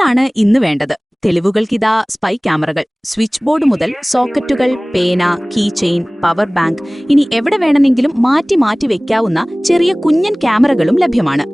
ഇതാണ് ഇന്ന് വേണ്ടത്. തെളിവുകൾക്കിതാ സ്പൈ ക്യാമറകൾ. സ്വിച്ച് ബോർഡ് മുതൽ സോക്കറ്റുകൾ പേന കീ ചെയിൻ പവർ ബാങ്ക്. ഇനി എവിടെ വേണമെങ്കിലും മാറ്റി മാറ്റി വെക്കാവുന്ന ചെറിയ കുഞ്ഞൻ ക്യാമറകളും ലഭ്യമാണ്.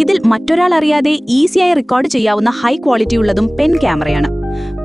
ഇതിൽ മറ്റൊരാൾ അറിയാതെ ഈസിയായി റെക്കോർഡ് ചെയ്യാവുന്ന ഹൈ ക്വാളിറ്റി ഉള്ളതും പെൻ ക്യാമറയാണ്.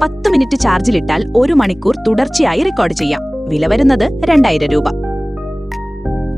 പത്ത് മിനിറ്റ് ചാർജിലിട്ടാൽ ഒരു മണിക്കൂർ തുടർച്ചയായി റെക്കോർഡ് ചെയ്യാം. വില വരുന്നത് രണ്ടായിരം രൂപ.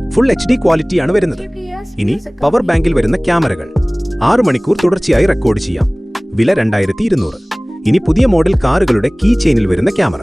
ഫുൾ എച്ച് ഡി ക്വാളിറ്റിയാണ് വരുന്നത്. ഇനി പവർ ബാങ്കിൽ വരുന്ന ക്യാമറകൾ. ആറു മണിക്കൂർ തുടർച്ചയായി റെക്കോർഡ് ചെയ്യാം. വില രണ്ടായിരത്തി ഇരുന്നൂറ് ഇനി പുതിയ മോഡൽ കാറുകളുടെ കീ ചെയിനിൽ വരുന്ന ക്യാമറ.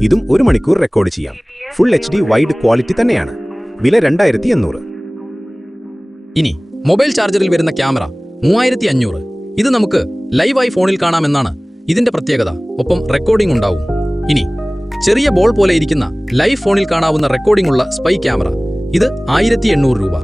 ഇതും ഒരു മണിക്കൂർ റെക്കോർഡ് ചെയ്യാം. Full H D wide quality തന്നെയാണ്. വില രണ്ടായിരത്തി എണ്ണൂറ് ഇനി മൊബൈൽ ചാർജറിൽ വരുന്ന ക്യാമറ മൂവായിരത്തി അഞ്ഞൂറ് ഇത് നമുക്ക് ലൈവായി ഫോണിൽ കാണാമെന്നാണ് ഇതിന്റെ പ്രത്യേകത. ഒപ്പം റെക്കോർഡിംഗ് ഉണ്ടാവും. ഇനി ചെറിയ ബോൾ പോലെ ഇരിക്കുന്ന ലൈവ് ഫോണിൽ കാണാവുന്ന റെക്കോർഡിംഗ് ഉള്ള സ്പൈ ക്യാമറ. ഇത് ആയിരത്തി എണ്ണൂറ് രൂപ.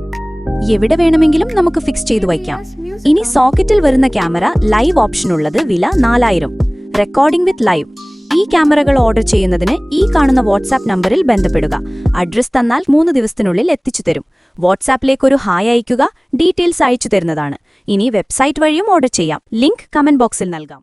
എവിടെ വേണമെങ്കിലും നമുക്ക് ഫിക്സ് ചെയ്തു വയ്ക്കാം. ഇനി സോക്കറ്റിൽ വരുന്ന ക്യാമറ ലൈവ് ഓപ്ഷൻ ഉള്ളത് വില നാലായിരം. റെക്കോർഡിംഗ് വിത്ത് ലൈവ് ഈ ക്യാമറകൾ ഓർഡർ ചെയ്യുന്നതിന് ഈ കാണുന്ന വാട്സാപ്പ് നമ്പറിൽ ബന്ധപ്പെടുക. അഡ്രസ് തന്നാൽ മൂന്ന് ദിവസത്തിനുള്ളിൽ എത്തിച്ചു തരും. വാട്സാപ്പിലേക്ക് ഒരു ഹായ് അയക്കുക ഡീറ്റെയിൽസ് അയച്ചു തരുന്നതാണ്. ഇനി വെബ്സൈറ്റ് വഴിയും ഓർഡർ ചെയ്യാം. ലിങ്ക് കമന്റ് ബോക്സിൽ നൽകാം.